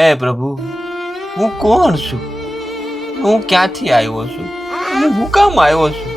હે પ્રભુ હું કોણ છું? હું ક્યાંથી આવ્યો છું? હું હું કામ આવ્યો છું?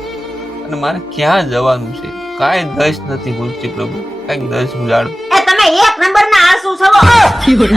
અને મારે ક્યાં જવાનું છે? કાંઈ દસ નથી ભૂલતી પ્રભુ કાંઈક દસ ઉજાડો એ તમે એક નંબર ના આસુ છો ખબર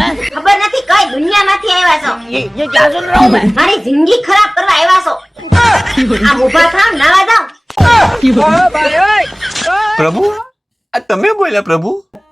નથી કઈ દુનિયામાંથી આવ્યા છો. મારી જિંદગી ખરાબ કરવા આવ્યા છો. આ ઊભા થાવ નવા જાવ. પ્રભુ આ તમે બોલ્યા પ્રભુ?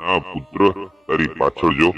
આ પુત્ર તારી પાછળ જો.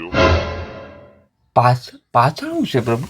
પાછળ પાછળ શું છે પ્રભુ?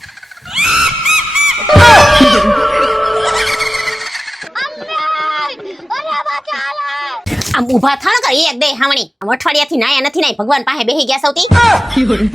આમ ઊભા થણ કર એક દે હાવણી આમ અઠવાડિયાથી નાયા નથી નાય ભગવાન પાસે બેહી ગયા સૌથી.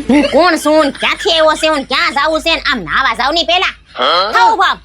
હું કોણ છું ને ક્યાંથી આવ્યો છે ને ક્યાં જાવું છે ને આમ નાવા જાવની પેલા થાવ બાપ.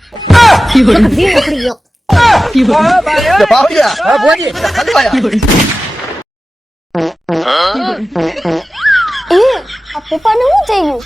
પપ્પાને શું થઈ ગયું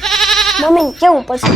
મમ્મીને કેવું પડશે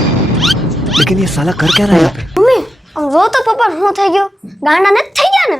लेकिन ये साला कर क्या रहा है यहाँ पे મમ્મી આમ જો તો પપ્પા શું થઈ ગયું ગાંડા નથી થઈ ગયા ને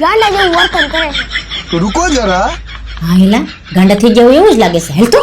ગાંડા જેવું વર્તન કરે છે तो रुको जरा હા એલા ગાંડા થઈ ગયા એવું જ લાગે છે હેલ તો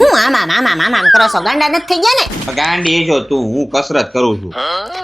હું આમાં આમાં આમાં કરો છો ગાંડા નથી થઈ ગયા ને ગાંડી છો તું હું કસરત કરું છું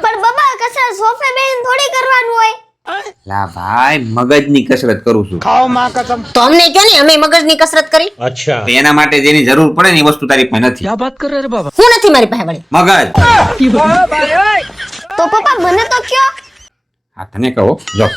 પણ પપ્પા કસર સોફે બેહીને થોડી કરવાનું હોય લા ભાઈ મગજની કસરત કરું છું. તો અમને કયો ને અમે મગજની કસરત કરી. તો એના માટે જેની જરૂર પડે ને એ વસ્તુ તારી પાસે નથી. હું નથી મારી પાસે વળી. મગજ. તો પપ્પા મને તો કયો હા તને કહો. જો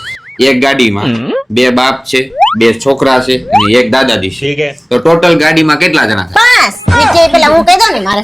એક ગાડીમાં બે બાપ છે બે છોકરા છે અને એક દાદાજી છે. તો ટોટલ ગાડીમાં કેટલા જણા છે? પાસ નીચે પેલા હું કહી દઉં ને મારે.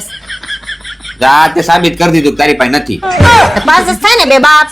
જાતે સાબિત કરી દીધું તારી પાસે નથી. પાંચ થાય ને બે બાપ.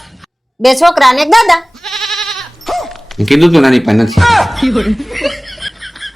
બે છોકરા ને દાદા. કીધું તું નાની પાસે નથી.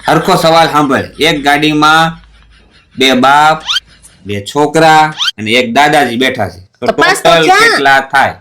હરખો સવાલ સાંભળ. એક ગાડીમાં બે બાપ બે છોકરા અને એક દાદાજી બેઠા છે. તો ટોટલ કેટલા થાય?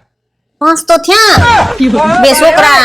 પાંચ તો થયા. બે છોકરા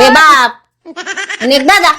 બે બાપ અને એક દાદા.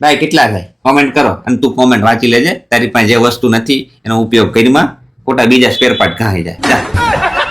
ભાઈ કેટલા થાય? કોમેન્ટ કરો અને તું કોમેન્ટ વાંચી લેજે. તારી પાસે જે વસ્તુ નથી એનો ઉપયોગ કરીમાં ખોટા બીજા સ્પેર પાર્ટ ઘાઈ જાય.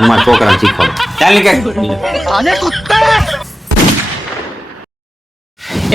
મારા છોકરાને શીખવાડું. ચાલ નીકળ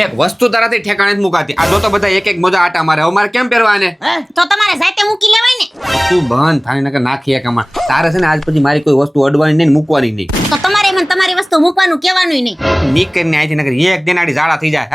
એક વસ્તુ તારાથી ઠેકાણે જ મુકાતી. આ જો તો બધા એક એક મોજા આટા મારે. હવે મારે કેમ પહેરવાને? તો તમારે જાતે મૂકી લેવાય ને. તું બંધ? થાય નકર નાખી એક આમાં. તારે છે ને આજ પછી મારી કોઈ વસ્તુ અડવાની નહીં મૂકવાની નહીં. તો તમારે મને તમારી વસ્તુ મૂકવાનું કહેવાનું નહીં. નીકળ ને અહીંથી નકર એક દેનાડી ઝાડા થઈ જાય.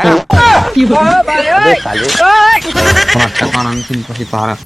પછી તારા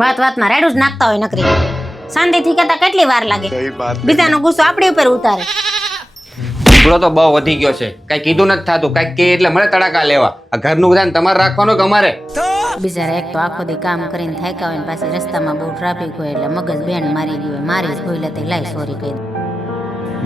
વાત વાતમાં રેડું જ નાખતા હોય નકરી. શાંતિથી કહેતા કેટલી વાર લાગે. બીજાનો ગુસ્સો આપણી ઉપર ઉતારે. ઉપડો તો બહુ વધી ગયો છે. કઈ કીધું નથી થતું. કઈ કે એટલે મળે તડાકા લેવા. આ ઘરનું ધ્યાન તમારે રાખવાનું કે અમારે? બિચારા એક તો આખો દી કામ કરીને થાક્યા હોય ને પાછી રસ્તામાં બહુ ટ્રાફિક હોય એટલે મગજ બેન મારી ગયું હોય. મારી જ ભૂલ હતી. લાઈ સોરી કહી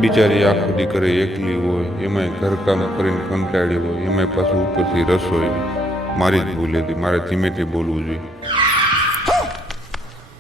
બિચારી આખો દી ઘરે એકલી હોય એમાંય ઘરકામ કરીને કંટાળી હોય એમાંય પાછું ઉપરથી રસોઈ. મારી જ ભૂલ હતી. મારે ધીમેથી બોલવું જોઈએ.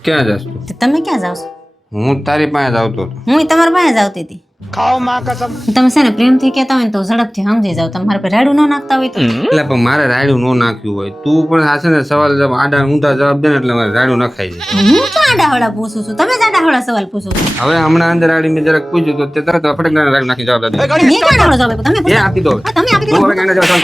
ક્યાં જાસ તું તો તમે ક્યાં જાવ છો હું તારી પાસે જ આવતો હતો. હું તમારા પાસે જ આવતી હતી? તમે છે ને પ્રેમથી કહેતા હોય ને તો ઝડપથી સમજી જાવ તમારે પર રાડું ન નાખતા હોય તો એટલે પણ મારે રાયડું ન નાખ્યું હોય તું પણ આ છે ને સવાલ જવાબ આડા ઊંધા જવાબ દે ને એટલે મારે રાયડું નખાઈ જાય હું ક્યાં આડાહળા પૂછું છું તમે જ આડાહળા સવાલ પૂછો છો હવે હમણાં અંદર આડી મેં જરાક પૂછ્યું તો તે તરત ફટક રાડું નાખી જવાબ દે મેં ક્યાં આડાહળો જવાબ તમે એ આપી દો તમે આપી દો. હવે ના જવાબ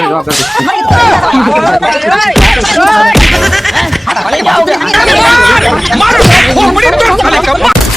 જવાબ દઉં. એ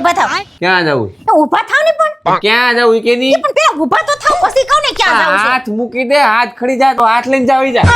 ઊભા થાવ. ક્યાં જવું ઊભા થાવ ને પણ. ક્યાં જવું કે નહીં પણ પેલા ઊભા તો થાવ પછી કહો ને ક્યાં જવું હાથ મૂકી દે હાથ ખડી જા તો હાથ લઈને જાવી જા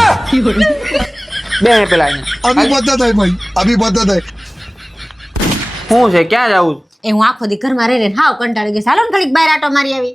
બે ને પેલા અભી બધા થાય ભાઈ અભી બધા થાય. શું છે ક્યાં જવું એ હું આખો દી ઘરમાં રહીને હાવ કંટાળી ગઈ. ચાલો ને ઘડીક બહાર આટો મારી આવી.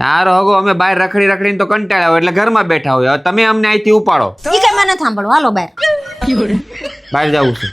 તારો હગો અમે બહાર રખડી રખડીને તો કંટાળ્યા એટલે ઘરમાં બેઠા હોય. તમે અમને અહીંથી ઉપાડો. એ કે મને સાંભળો. હાલો બહાર. બહાર જવું છે.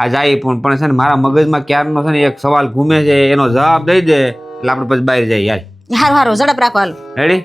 આ જાય પણ પણ છે ને મારા મગજમાં ક્યારનો છે ને એક સવાલ ઘૂમે છે એનો જવાબ દઈ દે એટલે આપણે પછી બહાર જઈએ યાર હારું હારું ઝડપ રાખો હાલ. રેડી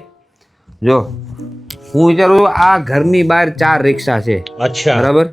જો હું વિચારું આ ઘરની બહાર ચાર રિક્ષા છે. અચ્છા. બરાબર?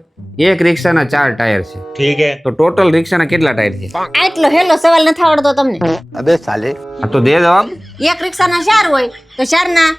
એક રિક્ષાના ચાર ટાયર છે. ઠીક હે. તો ટોટલ રિક્ષાના કેટલા ટાયર છે? આટલો હેલો સવાલ નથી આવડતો તમને. અબે સાલે. તો દે જવાબ. એક રિક્ષાના ચાર હોય તો ચારના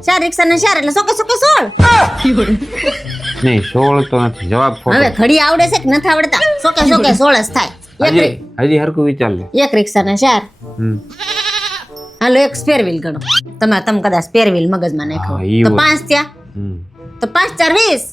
ચાર ના ને ચાર એટલે સોકે સોકે સોળ. નહીં સોળ તો નથી જવાબ હવે ઘડી આવડે છે કે નથી આવડતા? સોકે સોકે સોળ જ થાય. હજી હજી હરખું વિચાર લે એક રિક્ષાના ચાર. હમ. હાલો એક સ્પેર વ્હીલ ગણો. તમે તમે કદાચ સ્પેર વ્હીલ મગજમાં નાખો તો પાંચ થયા. તો પાંચ ચાર વીસ.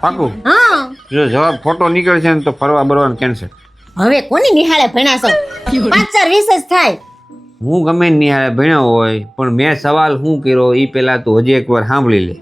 પાકું? હા. જો જવાબ ખોટો નીકળશે ને તો ફરવા બરવાનું કેન્સલ. હવે કોની નિહાળે ભણ્યા છો? પાંચ ચાર વીસ જ થાય. હું ગમે ને નિહાળે ભણ્યો હોય પણ મેં સવાલ શું કર્યો એ પહેલાં તું હજી એકવાર સાંભળી લે.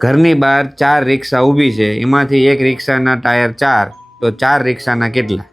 ઘરની બહાર ચાર રિક્ષા ઊભી છે એમાંથી એક રિક્ષાના ટાયર ચાર તો ચાર રિક્ષાના કેટલા?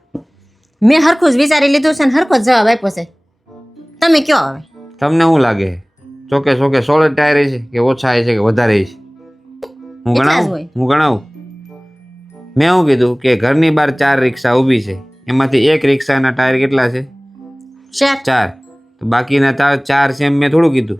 મેં હરખું જ વિચારી લીધું છે ને હરખો જ જવાબ આપ્યો છે. તમે કયો હવે તમને શું લાગે? ચોકે ચોકે સોળ ટાયર છે કે ઓછા છે કે વધારે છે? હું ગણાવું? હું ગણાવું? મેં શું કીધું કે ઘરની બહાર ચાર રિક્ષા ઊભી છે એમાંથી એક રિક્ષાના ટાયર કેટલા છે? ચાર. બાકીના ચાર ચાર છે એમ મેં થોડું કીધું.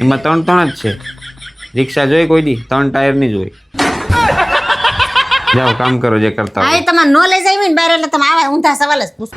એમાં ત્રણ ત્રણ જ છે. રિક્ષા જોઈ કોઈ દી? ત્રણ ટાયરની જોઈ. જાઓ કામ કરો જે કરતા હોય એ નોલેજ આવી ને બહાર એટલે તમે આવા ઊંધા સવાલ જ પૂછો.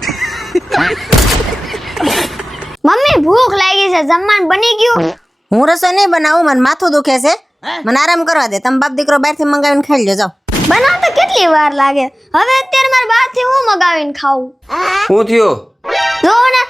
મમ્મી ભૂખ લાગી છે જમવાનું બની ગયું? હું રસોઈ નહીં બનાવું મને માથું દુખે છે. મને આરામ કરવા દે. તમે બાપ દીકરો બહારથી મંગાવીને ખાઈ લો જાઓ. બનાવતા કેટલી વાર લાગે? હવે અત્યારે મારે બહારથી હું મંગાવીને ખાવું શું થયો? જો ને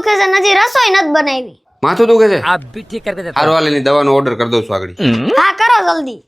દુખે છે ને રસોઈ નથી બનાવી. માથું દુખે છે? આ ઠીક કરી દેતા હારો હાલેની દવાનો ઓર્ડર કરી દઉં છું આગળ. હા કરો જલ્દી.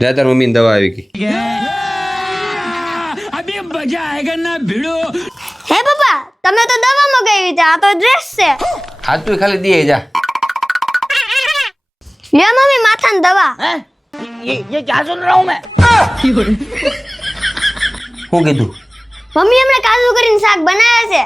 જા તાર મમ્મીની દવા આવી ગઈ. હે પપ્પા તમે તો દવા મગાવી હતી આ તો ડ્રેસ છે. હાથ તું ખાલી દે જા. લે મમ્મી માથાની દવા. શું કીધું? મમ્મી હમણાં કાજુ કરીને શાક બનાવ્યા છે.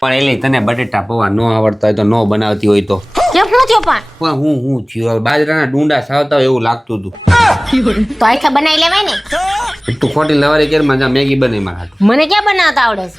પણ એલી તને બટેટા પૌવા નો આવડતા હોય તો ન બનાવતી હોય તો. કેમ હું થયો પણ? પણ હું હું થયો? બાજરાના ડુંડા સાવતા હોય એવું લાગતું હતું. તો આખા બનાવી લેવાય ને? તું ખોટી લવારી કેરમાં મેગી બનાવી મારા મને ક્યાં બનાવતા આવડે છે?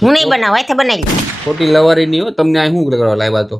હું નહીં બનાવ આખે બનાવી ખોટી લવારી નહીં હો તમને આ શું કરવા લાવ્યા તો?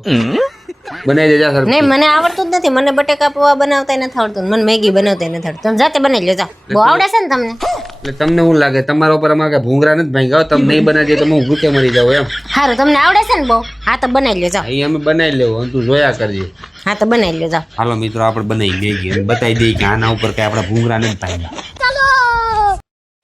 બનાવી દેજા સર નહીં મને આવડતું જ નથી. મને બટેકા પૌવા બનાવતા નથી આવડતું. મને મેગી બનાવતા નથી આવડતું. તમે જાતે બનાવી લેજો બહુ આવડે છે ને તમને? એટલે તમને એવું લાગે તમારા ઉપર અમારે ભૂંગરા નથી ભાંગ્યા? તમે નહીં બનાવી દે તો હું ભૂખે મરી જાઉં એમ? સારું તમને આવડે છે ને બહુ? હા તો બનાવી લેજો અહીં અમે બનાવી લેવું. અને તું જોયા કરજે. હા તો બનાવી લેજો હાલો મિત્રો આપણે બનાવી મેગી અને બતાવી દઈએ કે આના ઉપર કઈ આપણા ભૂંગરા નથી ભાંગ્યા.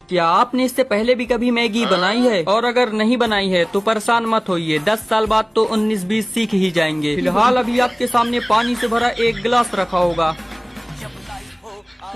क्या आपने इससे पहले भी कभी मैगी बनाई है? और अगर नहीं बनाई है तो परेशान मत होइए। 10 साल बाद तो 19 बीस सीख ही जाएँगे। फ़िलहाल अभी आपके सामने पानी से भरा एक गिलास रखा होगा।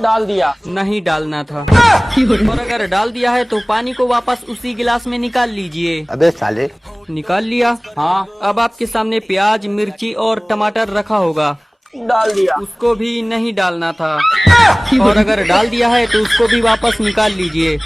डाल दिया। नहीं डालना था। और अगर डाल दिया है तो पानी को वापस उसी गिलास में निकाल लीजिए। अबे साले। निकाल लिया? हाँ अब आपके सामने प्याज मिर्ची और टमाटर रखा होगा। डाल दिया। उसको भी नहीं डालना था। और अगर डाल दिया है तो उसको भी वापस निकाल लीजिए।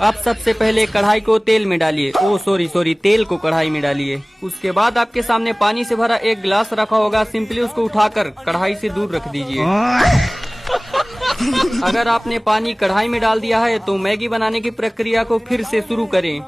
आप सबसे पहले कढ़ाई को तेल में डालिए। ओ सॉरी सॉरी तेल को कढ़ाई में डालिए। उसके बाद आपके सामने पानी से भरा एक गिलास रखा होगा। सिंपली उसको उठाकर कढ़ाई से दूर रख दीजिए। अगर आपने पानी कढ़ाई में डाल दिया है तो मैगी बनाने की प्रक्रिया को फिर से शुरू करें।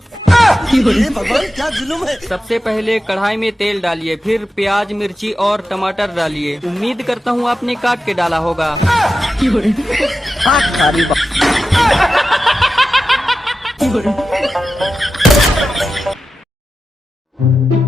सबसे पहले कढ़ाई में तेल डालिए फिर प्याज मिर्ची और टमाटर डालिए उम्मीद करता हूँ आपने काट के डाला होगा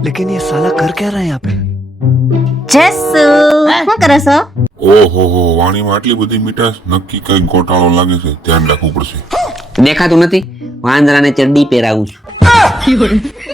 लेकिन ये साला कर क्या रहा है यहाँ पे જસુ શું કરો છો ઓહો હો વાણીમાં આટલી બધી મીઠાશ નક્કી કઈ ગોટાળો લાગે છે ધ્યાન રાખવું પડશે દેખાતું નથી વાંદરાને ચડ્ડી પહેરાવું છું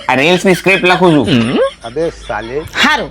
આ રીલ્સની સ્ક્રિપ્ટ લખું છું. અબે સાલે. હારું.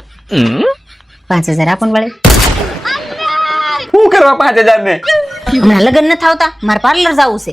પાંચ હજાર આપો ને શું કરવા પાંચ હજાર ને? હમણાં લગ્ન નથી આવતા મારે પાર્લર જવું છે.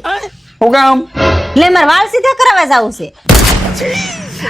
હું કામ? એટલે મારે વાળ સીધા કરાવવા જવું છે.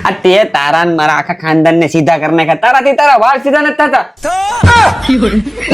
આ તે તારા ને મારા આખા ખાનદાન ને સીધા કરી નાખ્યા તારાથી તારા વાળ સીધા ન થતા.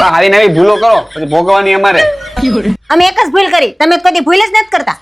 આવી નવી ભૂલો કરો પછી ભોગવવાની અમારે. અમે એક જ ભૂલ કરી તમે કદી ભૂલ જ નથી કરતા.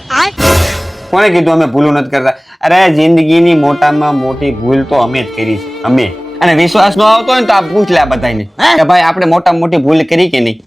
કોને કીધું અમે ભૂલો નથી કરતા? અરે જિંદગીની મોટામાં મોટી ભૂલ તો અમે જ કરી છે. અમે. અને વિશ્વાસ ન આવતો હોય તો આ પૂછ લે આ બધાને કે ભાઈ આપણે મોટા મોટી ભૂલ કરી કે નહીં?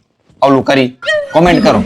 ઓલું કરી. કોમેન્ટ કરો.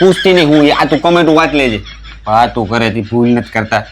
પૂછતી નહીં હું. આ તું કોમેન્ટ વાત લેજે. હા તું કરે તી ભૂલ નથી કરતા.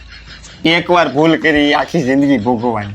એકવાર ભૂલ કરી આખી જિંદગી ભોગવવાની.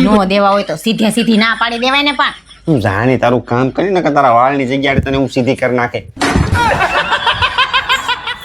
નો દેવા હોય તો સીધે સીધી ના પાડી દેવાય ને પણ. તું જાણે તારું કામ કરી ને કે તારા વાળની જગ્યાએ તને હું સીધી કરી નાખે.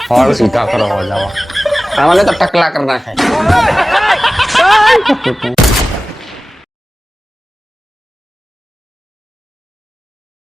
વાળ સીધા કરો જવા. આમાં તો ટકલા કરી નાખે.